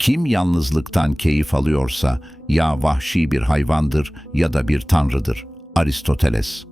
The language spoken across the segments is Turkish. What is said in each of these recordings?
Kim yalnızlıktan keyif alıyorsa ya vahşi bir hayvandır ya da bir tanrıdır. Aristoteles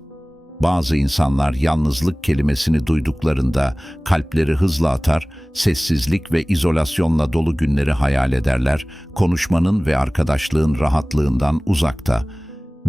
bazı insanlar yalnızlık kelimesini duyduklarında kalpleri hızla atar, sessizlik ve izolasyonla dolu günleri hayal ederler, konuşmanın ve arkadaşlığın rahatlığından uzakta.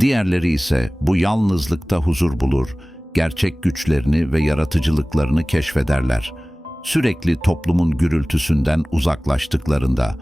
Diğerleri ise bu yalnızlıkta huzur bulur, gerçek güçlerini ve yaratıcılıklarını keşfederler. Sürekli toplumun gürültüsünden uzaklaştıklarında,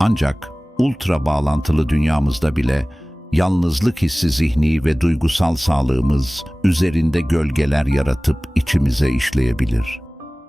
ancak ultra bağlantılı dünyamızda bile yalnızlık hissi zihni ve duygusal sağlığımız üzerinde gölgeler yaratıp içimize işleyebilir.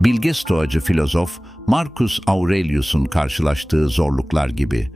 Bilge stoacı filozof Marcus Aurelius'un karşılaştığı zorluklar gibi.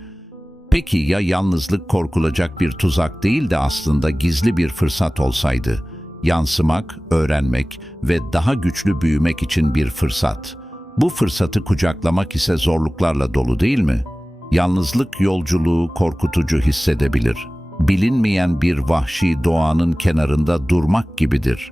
Peki ya yalnızlık korkulacak bir tuzak değil de aslında gizli bir fırsat olsaydı? Yansımak, öğrenmek ve daha güçlü büyümek için bir fırsat. Bu fırsatı kucaklamak ise zorluklarla dolu değil mi? Yalnızlık yolculuğu korkutucu hissedebilir bilinmeyen bir vahşi doğanın kenarında durmak gibidir.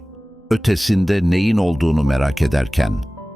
Ötesinde neyin olduğunu merak ederken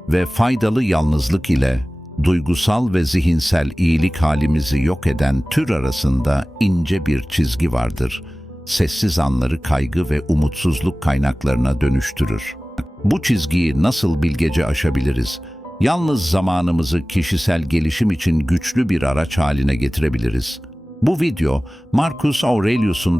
ve faydalı yalnızlık ile duygusal ve zihinsel iyilik halimizi yok eden tür arasında ince bir çizgi vardır. Sessiz anları kaygı ve umutsuzluk kaynaklarına dönüştürür. Bu çizgiyi nasıl bilgece aşabiliriz? Yalnız zamanımızı kişisel gelişim için güçlü bir araç haline getirebiliriz. Bu video, Marcus Aurelius'un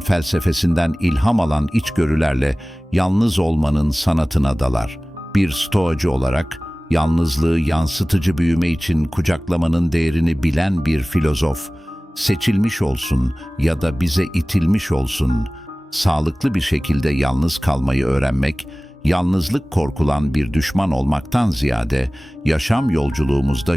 felsefesinden ilham alan içgörülerle yalnız olmanın sanatına dalar. Bir stoacı olarak, yalnızlığı yansıtıcı büyüme için kucaklamanın değerini bilen bir filozof, seçilmiş olsun ya da bize itilmiş olsun, sağlıklı bir şekilde yalnız kalmayı öğrenmek, yalnızlık korkulan bir düşman olmaktan ziyade yaşam yolculuğumuzda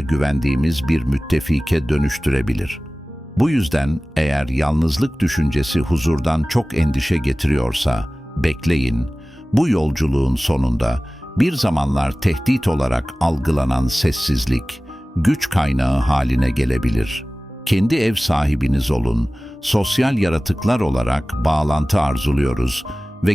güvendiğimiz bir müttefike dönüştürebilir.'' Bu yüzden eğer yalnızlık düşüncesi huzurdan çok endişe getiriyorsa, bekleyin. Bu yolculuğun sonunda bir zamanlar tehdit olarak algılanan sessizlik, güç kaynağı haline gelebilir. Kendi ev sahibiniz olun, sosyal yaratıklar olarak bağlantı arzuluyoruz ve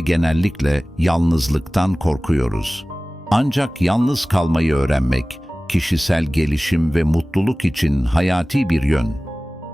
genellikle yalnızlıktan korkuyoruz. Ancak yalnız kalmayı öğrenmek, kişisel gelişim ve mutluluk için hayati bir yön.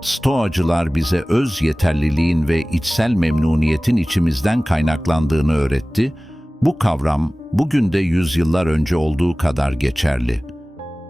Stoacılar bize öz yeterliliğin ve içsel memnuniyetin içimizden kaynaklandığını öğretti. Bu kavram bugün de yüzyıllar önce olduğu kadar geçerli.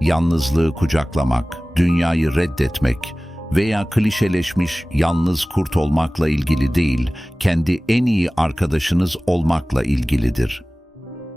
Yalnızlığı kucaklamak, dünyayı reddetmek veya klişeleşmiş yalnız kurt olmakla ilgili değil, kendi en iyi arkadaşınız olmakla ilgilidir.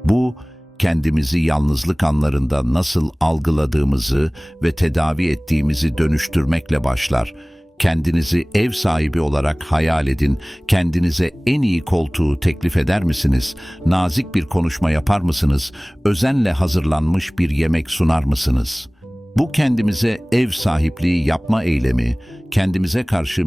Bu, kendimizi yalnızlık anlarında nasıl algıladığımızı ve tedavi ettiğimizi dönüştürmekle başlar. Kendinizi ev sahibi olarak hayal edin. Kendinize en iyi koltuğu teklif eder misiniz? Nazik bir konuşma yapar mısınız? Özenle hazırlanmış bir yemek sunar mısınız? Bu kendimize ev sahipliği yapma eylemi, kendimize karşı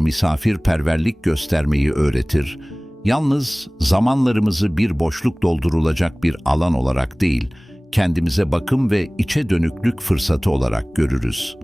misafirperverlik göstermeyi öğretir Yalnız zamanlarımızı bir boşluk doldurulacak bir alan olarak değil, kendimize bakım ve içe dönüklük fırsatı olarak görürüz.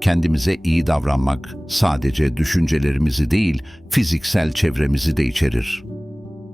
Kendimize iyi davranmak sadece düşüncelerimizi değil, fiziksel çevremizi de içerir.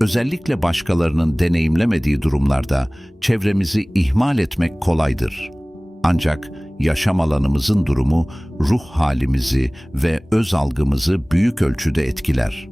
Özellikle başkalarının deneyimlemediği durumlarda çevremizi ihmal etmek kolaydır. Ancak yaşam alanımızın durumu ruh halimizi ve öz algımızı büyük ölçüde etkiler.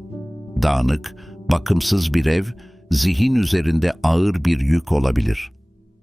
Dağınık, Bakımsız bir ev, zihin üzerinde ağır bir yük olabilir.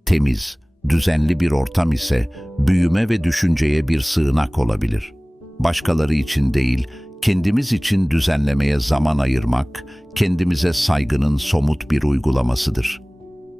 Temiz, düzenli bir ortam ise büyüme ve düşünceye bir sığınak olabilir. Başkaları için değil, kendimiz için düzenlemeye zaman ayırmak, kendimize saygının somut bir uygulamasıdır.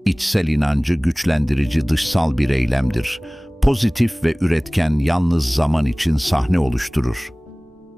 İçsel inancı güçlendirici dışsal bir eylemdir. Pozitif ve üretken yalnız zaman için sahne oluşturur.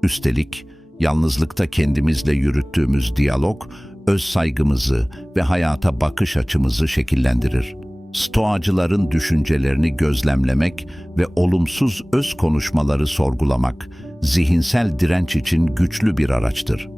Üstelik, Yalnızlıkta kendimizle yürüttüğümüz diyalog, öz saygımızı ve hayata bakış açımızı şekillendirir. Stoacıların düşüncelerini gözlemlemek ve olumsuz öz konuşmaları sorgulamak, zihinsel direnç için güçlü bir araçtır.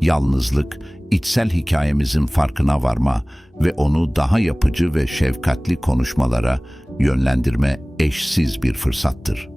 Yalnızlık, içsel hikayemizin farkına varma ve onu daha yapıcı ve şefkatli konuşmalara yönlendirme eşsiz bir fırsattır.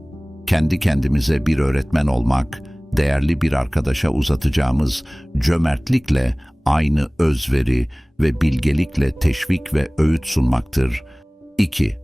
Kendi kendimize bir öğretmen olmak, değerli bir arkadaşa uzatacağımız cömertlikle aynı özveri ve bilgelikle teşvik ve öğüt sunmaktır. 2.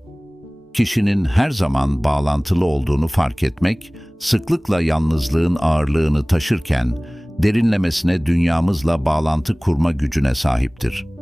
Kişinin her zaman bağlantılı olduğunu fark etmek, sıklıkla yalnızlığın ağırlığını taşırken, derinlemesine dünyamızla bağlantı kurma gücüne sahiptir.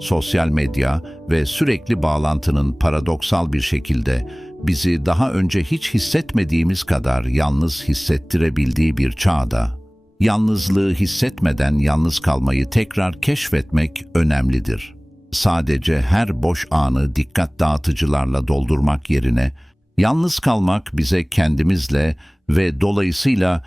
Sosyal medya ve sürekli bağlantının paradoksal bir şekilde bizi daha önce hiç hissetmediğimiz kadar yalnız hissettirebildiği bir çağda, yalnızlığı hissetmeden yalnız kalmayı tekrar keşfetmek önemlidir. Sadece her boş anı dikkat dağıtıcılarla doldurmak yerine, yalnız kalmak bize kendimizle ve dolayısıyla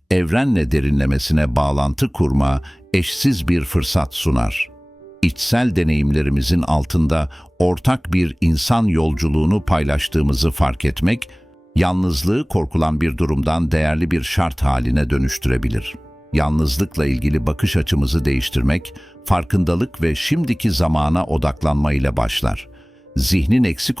evrenle derinlemesine bağlantı kurma eşsiz bir fırsat sunar. İçsel deneyimlerimizin altında ortak bir insan yolculuğunu paylaştığımızı fark etmek, yalnızlığı korkulan bir durumdan değerli bir şart haline dönüştürebilir. Yalnızlıkla ilgili bakış açımızı değiştirmek, farkındalık ve şimdiki zamana odaklanma ile başlar. Zihnin eksik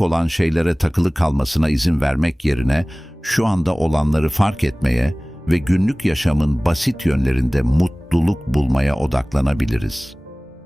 olan şeylere takılı kalmasına izin vermek yerine, şu anda olanları fark etmeye ve günlük yaşamın basit yönlerinde mutluluk bulmaya odaklanabiliriz.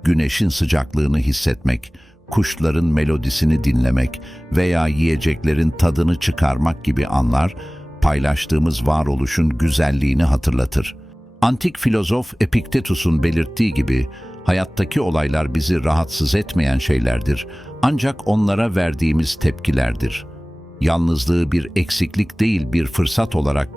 Güneşin sıcaklığını hissetmek, kuşların melodisini dinlemek veya yiyeceklerin tadını çıkarmak gibi anlar, paylaştığımız varoluşun güzelliğini hatırlatır. Antik filozof Epiktetus'un belirttiği gibi, hayattaki olaylar bizi rahatsız etmeyen şeylerdir, ancak onlara verdiğimiz tepkilerdir.'' yalnızlığı bir eksiklik değil bir fırsat olarak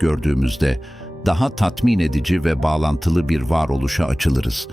gördüğümüzde daha tatmin edici ve bağlantılı bir varoluşa açılırız.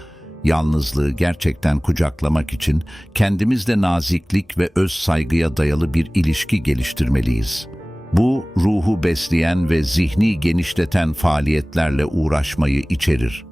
Yalnızlığı gerçekten kucaklamak için kendimizle naziklik ve öz saygıya dayalı bir ilişki geliştirmeliyiz. Bu, ruhu besleyen ve zihni genişleten faaliyetlerle uğraşmayı içerir.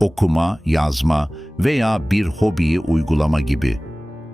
Okuma, yazma veya bir hobiyi uygulama gibi.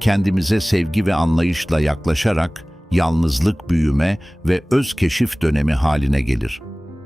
Kendimize sevgi ve anlayışla yaklaşarak, yalnızlık büyüme ve öz keşif dönemi haline gelir.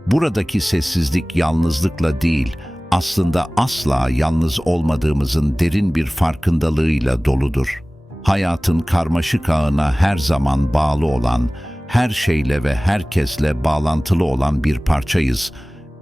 Buradaki sessizlik yalnızlıkla değil, aslında asla yalnız olmadığımızın derin bir farkındalığıyla doludur. Hayatın karmaşık ağına her zaman bağlı olan, her şeyle ve herkesle bağlantılı olan bir parçayız.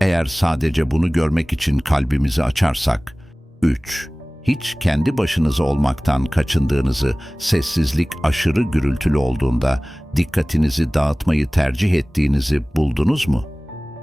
Eğer sadece bunu görmek için kalbimizi açarsak. 3 hiç kendi başınıza olmaktan kaçındığınızı, sessizlik aşırı gürültülü olduğunda dikkatinizi dağıtmayı tercih ettiğinizi buldunuz mu?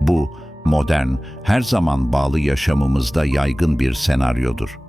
Bu, modern, her zaman bağlı yaşamımızda yaygın bir senaryodur.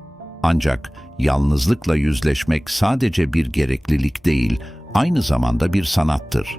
Ancak yalnızlıkla yüzleşmek sadece bir gereklilik değil, aynı zamanda bir sanattır.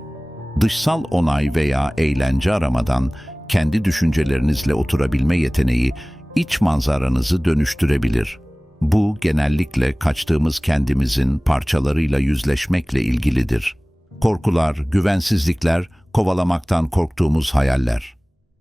Dışsal onay veya eğlence aramadan kendi düşüncelerinizle oturabilme yeteneği iç manzaranızı dönüştürebilir.'' Bu genellikle kaçtığımız kendimizin parçalarıyla yüzleşmekle ilgilidir. Korkular, güvensizlikler, kovalamaktan korktuğumuz hayaller.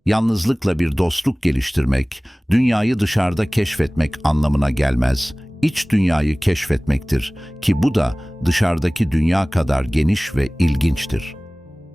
Yalnızlıkla bir dostluk geliştirmek, dünyayı dışarıda keşfetmek anlamına gelmez. İç dünyayı keşfetmektir ki bu da dışarıdaki dünya kadar geniş ve ilginçtir.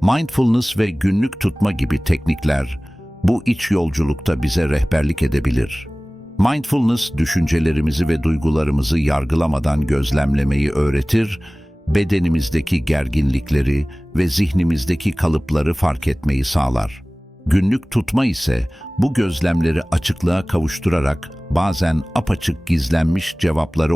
Mindfulness ve günlük tutma gibi teknikler bu iç yolculukta bize rehberlik edebilir.'' Mindfulness, düşüncelerimizi ve duygularımızı yargılamadan gözlemlemeyi öğretir, bedenimizdeki gerginlikleri ve zihnimizdeki kalıpları fark etmeyi sağlar. Günlük tutma ise bu gözlemleri açıklığa kavuşturarak bazen apaçık gizlenmiş cevapları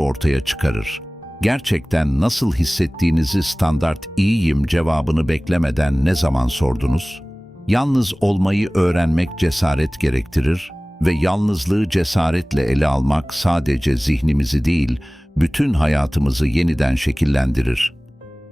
ortaya çıkarır. Gerçekten nasıl hissettiğinizi standart iyiyim cevabını beklemeden ne zaman sordunuz? Yalnız olmayı öğrenmek cesaret gerektirir ve yalnızlığı cesaretle ele almak sadece zihnimizi değil, bütün hayatımızı yeniden şekillendirir.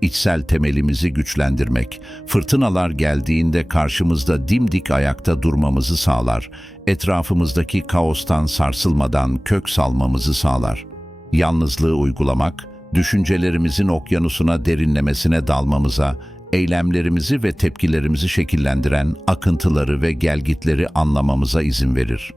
İçsel temelimizi güçlendirmek, fırtınalar geldiğinde karşımızda dimdik ayakta durmamızı sağlar, etrafımızdaki kaostan sarsılmadan kök salmamızı sağlar. Yalnızlığı uygulamak, düşüncelerimizin okyanusuna derinlemesine dalmamıza, eylemlerimizi ve tepkilerimizi şekillendiren akıntıları ve gelgitleri anlamamıza izin verir.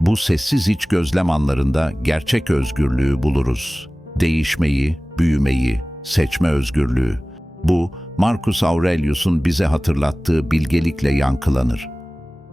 Bu sessiz iç gözlem anlarında gerçek özgürlüğü buluruz. Değişmeyi, büyümeyi, seçme özgürlüğü. Bu, Marcus Aurelius'un bize hatırlattığı bilgelikle yankılanır.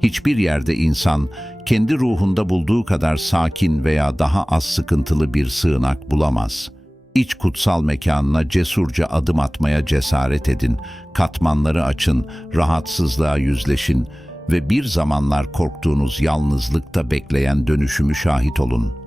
Hiçbir yerde insan, kendi ruhunda bulduğu kadar sakin veya daha az sıkıntılı bir sığınak bulamaz.'' İç kutsal mekanına cesurca adım atmaya cesaret edin, katmanları açın, rahatsızlığa yüzleşin ve bir zamanlar korktuğunuz yalnızlıkta bekleyen dönüşümü şahit olun.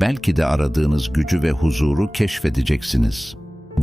Belki de aradığınız gücü ve huzuru keşfedeceksiniz.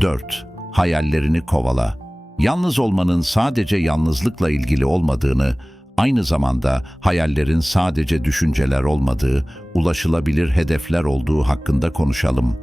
4. Hayallerini kovala. Yalnız olmanın sadece yalnızlıkla ilgili olmadığını, Aynı zamanda hayallerin sadece düşünceler olmadığı, ulaşılabilir hedefler olduğu hakkında konuşalım.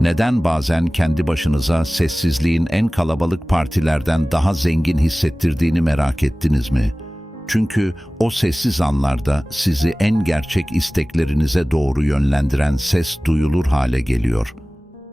Neden bazen kendi başınıza sessizliğin en kalabalık partilerden daha zengin hissettirdiğini merak ettiniz mi? Çünkü o sessiz anlarda sizi en gerçek isteklerinize doğru yönlendiren ses duyulur hale geliyor.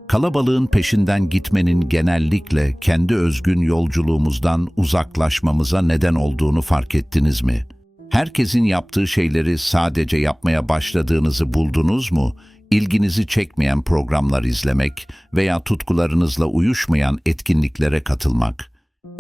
Kalabalığın peşinden gitmenin genellikle kendi özgün yolculuğumuzdan uzaklaşmamıza neden olduğunu fark ettiniz mi? Herkesin yaptığı şeyleri sadece yapmaya başladığınızı buldunuz mu? İlginizi çekmeyen programlar izlemek veya tutkularınızla uyuşmayan etkinliklere katılmak.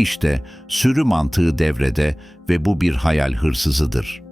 İşte sürü mantığı devrede ve bu bir hayal hırsızıdır.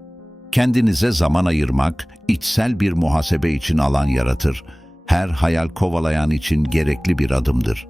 Kendinize zaman ayırmak, içsel bir muhasebe için alan yaratır. Her hayal kovalayan için gerekli bir adımdır.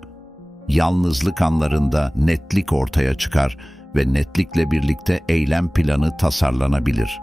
Yalnızlık anlarında netlik ortaya çıkar ve netlikle birlikte eylem planı tasarlanabilir.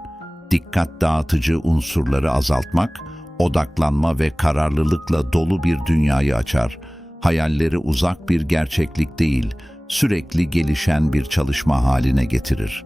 Dikkat dağıtıcı unsurları azaltmak, odaklanma ve kararlılıkla dolu bir dünyayı açar. Hayalleri uzak bir gerçeklik değil, sürekli gelişen bir çalışma haline getirir.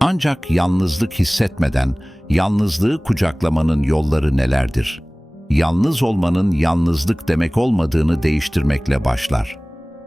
Ancak yalnızlık hissetmeden yalnızlığı kucaklamanın yolları nelerdir? Yalnız olmanın yalnızlık demek olmadığını değiştirmekle başlar.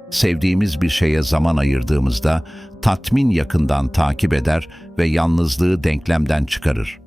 Sevdiğimiz bir şeye zaman ayırdığımızda tatmin yakından takip eder ve yalnızlığı denklemden çıkarır.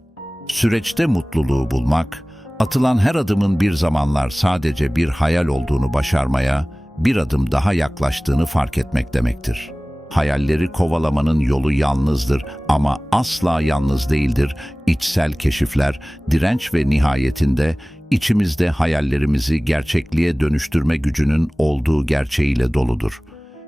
Süreçte mutluluğu bulmak, atılan her adımın bir zamanlar sadece bir hayal olduğunu başarmaya, bir adım daha yaklaştığını fark etmek demektir. Hayalleri kovalamanın yolu yalnızdır ama asla yalnız değildir. İçsel keşifler, direnç ve nihayetinde içimizde hayallerimizi gerçekliğe dönüştürme gücünün olduğu gerçeğiyle doludur.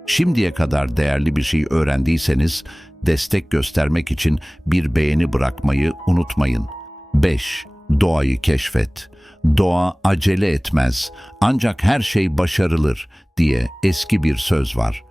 Şimdiye kadar değerli bir şey öğrendiyseniz destek göstermek için bir beğeni bırakmayı unutmayın. 5. Doğayı keşfet. Doğa acele etmez ancak her şey başarılır diye eski bir söz var.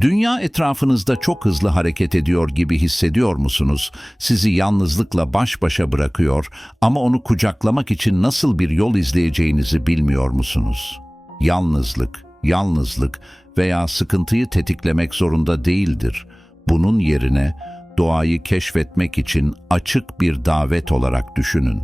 Dünya etrafınızda çok hızlı hareket ediyor gibi hissediyor musunuz? Sizi yalnızlıkla baş başa bırakıyor ama onu kucaklamak için nasıl bir yol izleyeceğinizi bilmiyor musunuz? Yalnızlık, yalnızlık veya sıkıntıyı tetiklemek zorunda değildir. Bunun yerine doğayı keşfetmek için açık bir davet olarak düşünün.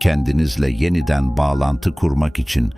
Kendinizle yeniden bağlantı kurmak için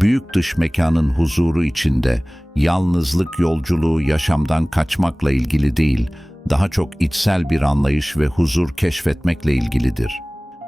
büyük dış mekanın huzuru içinde yalnızlık yolculuğu yaşamdan kaçmakla ilgili değil, daha çok içsel bir anlayış ve huzur keşfetmekle ilgilidir.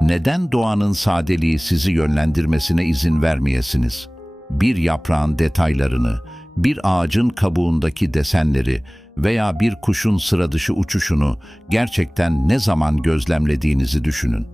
Neden doğanın sadeliği sizi yönlendirmesine izin vermeyesiniz? Bir yaprağın detaylarını, bir ağacın kabuğundaki desenleri veya bir kuşun sıradışı uçuşunu gerçekten ne zaman gözlemlediğinizi düşünün.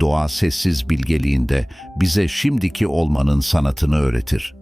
Doğa sessiz bilgeliğinde bize şimdiki olmanın sanatını öğretir.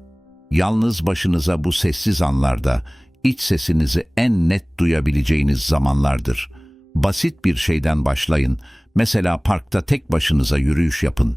Yalnız başınıza bu sessiz anlarda iç sesinizi en net duyabileceğiniz zamanlardır. Basit bir şeyden başlayın. Mesela parkta tek başınıza yürüyüş yapın.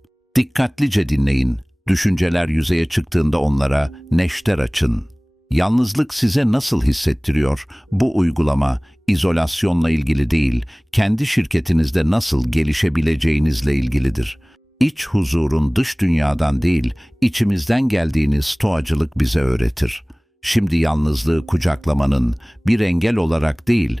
Dikkatlice dinleyin. Düşünceler yüzeye çıktığında onlara neşter açın. Yalnızlık size nasıl hissettiriyor? Bu uygulama izolasyonla ilgili değil, kendi şirketinizde nasıl gelişebileceğinizle ilgilidir. İç huzurun dış dünyadan değil, içimizden geldiğini stoacılık bize öğretir. Şimdi yalnızlığı kucaklamanın bir engel olarak değil,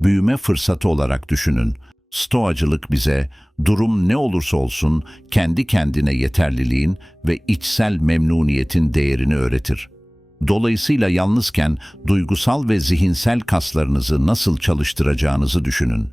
büyüme fırsatı olarak düşünün. Stoacılık bize durum ne olursa olsun kendi kendine yeterliliğin ve içsel memnuniyetin değerini öğretir. Dolayısıyla yalnızken duygusal ve zihinsel kaslarınızı nasıl çalıştıracağınızı düşünün.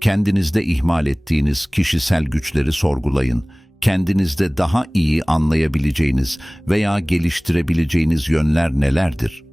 Kendinizde ihmal ettiğiniz kişisel güçleri sorgulayın. Kendinizde daha iyi anlayabileceğiniz veya geliştirebileceğiniz yönler nelerdir?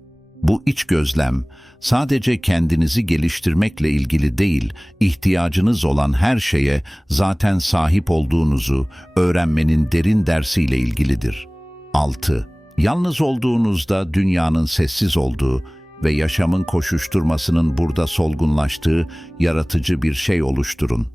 Bu iç gözlem sadece kendinizi geliştirmekle ilgili değil, ihtiyacınız olan her şeye zaten sahip olduğunuzu öğrenmenin derin dersiyle ilgilidir. 6. Yalnız olduğunuzda dünyanın sessiz olduğu ve yaşamın koşuşturmasının burada solgunlaştığı yaratıcı bir şey oluşturun.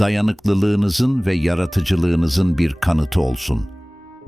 Dayanıklılığınızın ve yaratıcılığınızın bir kanıtı olsun.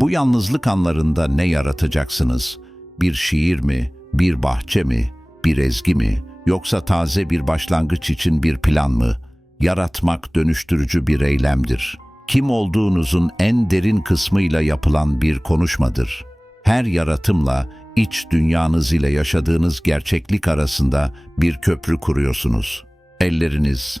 Bu yalnızlık anlarında ne yaratacaksınız? Bir şiir mi, bir bahçe mi, bir ezgi mi, yoksa taze bir başlangıç için bir plan mı? Yaratmak dönüştürücü bir eylemdir. Kim olduğunuzun en derin kısmıyla yapılan bir konuşmadır.'' Her yaratımla, iç dünyanız ile yaşadığınız gerçeklik arasında bir köprü kuruyorsunuz. Elleriniz,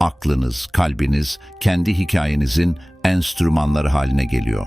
aklınız, kalbiniz kendi hikayenizin enstrümanları haline geliyor.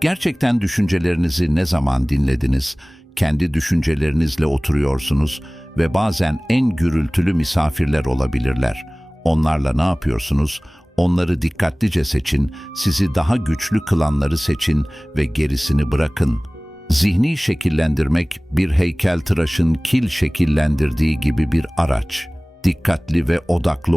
Gerçekten düşüncelerinizi ne zaman dinlediniz? Kendi düşüncelerinizle oturuyorsunuz ve bazen en gürültülü misafirler olabilirler. Onlarla ne yapıyorsunuz? Onları dikkatlice seçin, sizi daha güçlü kılanları seçin ve gerisini bırakın. Zihni şekillendirmek bir heykeltıraşın kil şekillendirdiği gibi bir araç. Dikkatli ve odaklı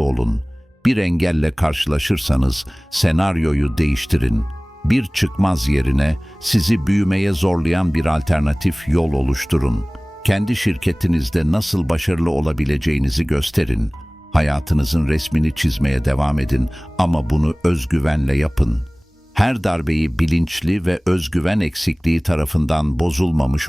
olun. Bir engelle karşılaşırsanız senaryoyu değiştirin. Bir çıkmaz yerine sizi büyümeye zorlayan bir alternatif yol oluşturun. Kendi şirketinizde nasıl başarılı olabileceğinizi gösterin. Hayatınızın resmini çizmeye devam edin ama bunu özgüvenle yapın. Her darbeyi bilinçli ve özgüven eksikliği tarafından bozulmamış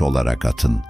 olarak atın.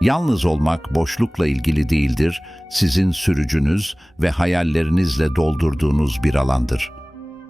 Yalnız olmak boşlukla ilgili değildir, sizin sürücünüz ve hayallerinizle doldurduğunuz bir alandır.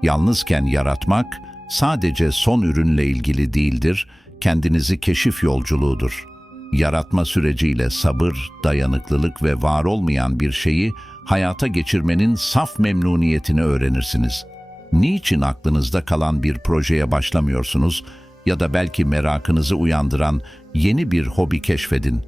Yalnızken yaratmak sadece son ürünle ilgili değildir, kendinizi keşif yolculuğudur. Yaratma süreciyle sabır, dayanıklılık ve var olmayan bir şeyi hayata geçirmenin saf memnuniyetini öğrenirsiniz. Niçin aklınızda kalan bir projeye başlamıyorsunuz ya da belki merakınızı uyandıran yeni bir hobi keşfedin.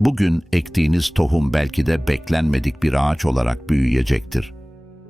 Bugün ektiğiniz tohum belki de beklenmedik bir ağaç olarak büyüyecektir.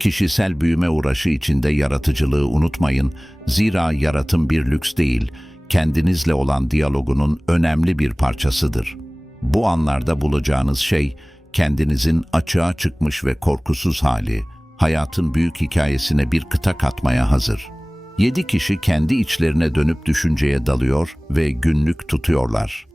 Kişisel büyüme uğraşı içinde yaratıcılığı unutmayın. Zira yaratım bir lüks değil, kendinizle olan diyalogunun önemli bir parçasıdır. Bu anlarda bulacağınız şey, kendinizin açığa çıkmış ve korkusuz hali, hayatın büyük hikayesine bir kıta katmaya hazır. Yedi kişi kendi içlerine dönüp düşünceye dalıyor ve günlük tutuyorlar.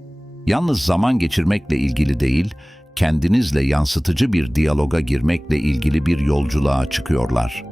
Yalnız zaman geçirmekle ilgili değil, kendinizle yansıtıcı bir diyaloga girmekle ilgili bir yolculuğa çıkıyorlar.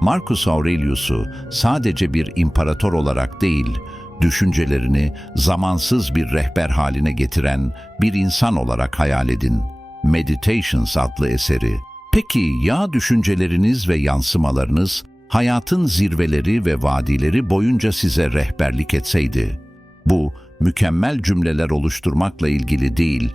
Marcus Aurelius'u sadece bir imparator olarak değil, düşüncelerini zamansız bir rehber haline getiren bir insan olarak hayal edin. Meditations adlı eseri. Peki ya düşünceleriniz ve yansımalarınız hayatın zirveleri ve vadileri boyunca size rehberlik etseydi? Bu, mükemmel cümleler oluşturmakla ilgili değil,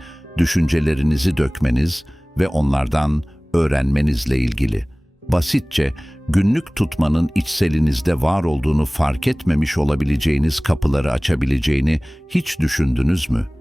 düşüncelerinizi dökmeniz ve onlardan öğrenmenizle ilgili. Basitçe, günlük tutmanın içselinizde var olduğunu fark etmemiş olabileceğiniz kapıları açabileceğini hiç düşündünüz mü?''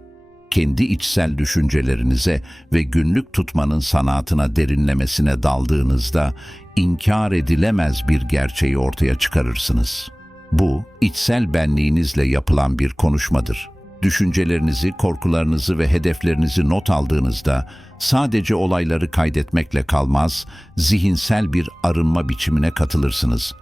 Kendi içsel düşüncelerinize ve günlük tutmanın sanatına derinlemesine daldığınızda inkar edilemez bir gerçeği ortaya çıkarırsınız. Bu, içsel benliğinizle yapılan bir konuşmadır. Düşüncelerinizi, korkularınızı ve hedeflerinizi not aldığınızda sadece olayları kaydetmekle kalmaz, zihinsel bir arınma biçimine katılırsınız.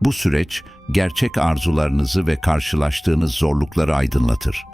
Bu süreç gerçek arzularınızı ve karşılaştığınız zorlukları aydınlatır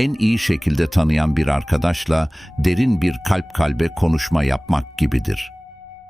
en iyi şekilde tanıyan bir arkadaşla derin bir kalp kalbe konuşma yapmak gibidir.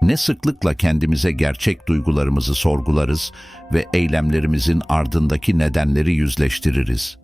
Ne sıklıkla kendimize gerçek duygularımızı sorgularız ve eylemlerimizin ardındaki nedenleri yüzleştiririz.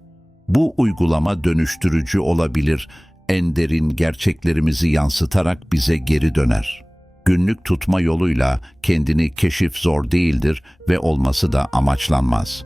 Bu uygulama dönüştürücü olabilir, en derin gerçeklerimizi yansıtarak bize geri döner. Günlük tutma yoluyla kendini keşif zor değildir ve olması da amaçlanmaz.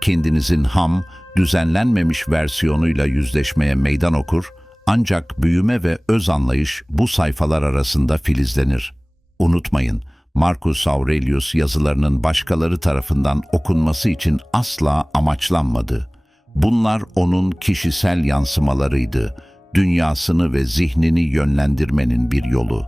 Kendinizin ham, düzenlenmemiş versiyonuyla yüzleşmeye meydan okur, ancak büyüme ve öz anlayış bu sayfalar arasında filizlenir. Unutmayın, Marcus Aurelius yazılarının başkaları tarafından okunması için asla amaçlanmadı. Bunlar onun kişisel yansımalarıydı, dünyasını ve zihnini yönlendirmenin bir yolu.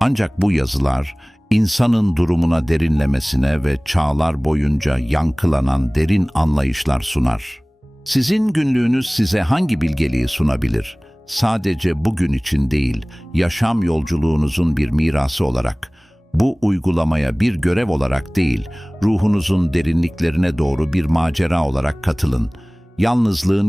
Ancak bu yazılar, insanın durumuna derinlemesine ve çağlar boyunca yankılanan derin anlayışlar sunar.'' Sizin günlüğünüz size hangi bilgeliği sunabilir? Sadece bugün için değil, yaşam yolculuğunuzun bir mirası olarak. Bu uygulamaya bir görev olarak değil, ruhunuzun derinliklerine doğru bir macera olarak katılın. Yalnızlığın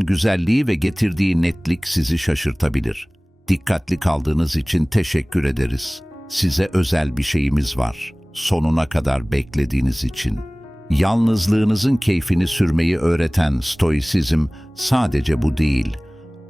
güzelliği ve getirdiği netlik sizi şaşırtabilir. Dikkatli kaldığınız için teşekkür ederiz. Size özel bir şeyimiz var. Sonuna kadar beklediğiniz için.'' Yalnızlığınızın keyfini sürmeyi öğreten stoisizm sadece bu değil.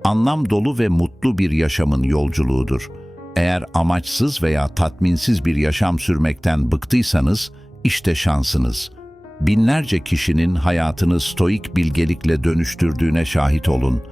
Anlam dolu ve mutlu bir yaşamın yolculuğudur. Eğer amaçsız veya tatminsiz bir yaşam sürmekten bıktıysanız, işte şansınız. Binlerce kişinin hayatını stoik bilgelikle dönüştürdüğüne şahit olun.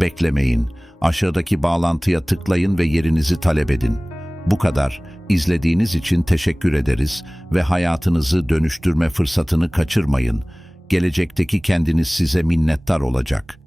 Beklemeyin, aşağıdaki bağlantıya tıklayın ve yerinizi talep edin. Bu kadar. İzlediğiniz için teşekkür ederiz ve hayatınızı dönüştürme fırsatını kaçırmayın. Gelecekteki kendiniz size minnettar olacak.